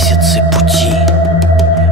месяцы пути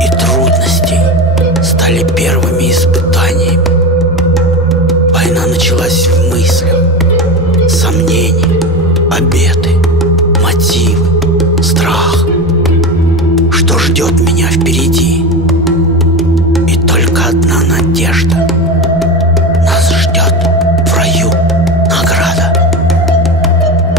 и трудностей стали первыми испытаниями. Война началась в мыслях, сомнений, обед.